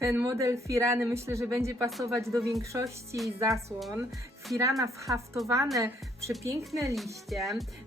Ten model firany myślę, że będzie pasować do większości zasłon. Firana whaftowane przepiękne liście.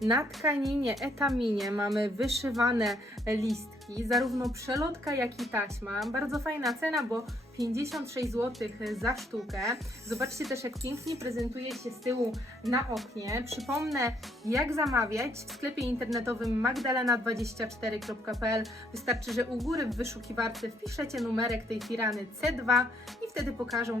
Na tkaninie etaminie mamy wyszywane listki, zarówno przelotka, jak i taśma. Bardzo fajna cena, bo 56 zł za sztukę. Zobaczcie też, jak pięknie prezentuje się z tyłu na oknie. Przypomnę, jak zamawiać w sklepie internetowym magdalena24.pl. Wystarczy, że u góry w wyszukiwarce wpiszecie numerek tej firany C2 i wtedy pokażą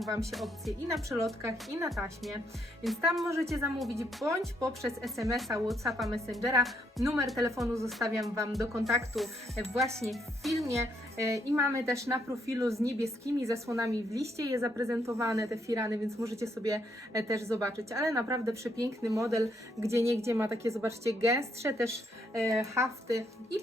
Wam się opcje i na przelotkach, i na taśmie. Więc tam możecie zamówić bądź poprzez SMS-a, WhatsAppa, Messengera. Numer telefonu zostawiam Wam do kontaktu e, właśnie w filmie. E, I mamy też na profilu z niebieskimi zasłonami w liście je zaprezentowane, te firany, więc możecie sobie e, też zobaczyć. Ale naprawdę przepiękny model, gdzie niegdzie ma takie, zobaczcie, gęstsze też e, hafty i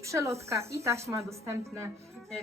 przelotka i taśma dostępne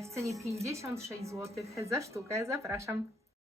w cenie 56 zł za sztukę. Zapraszam.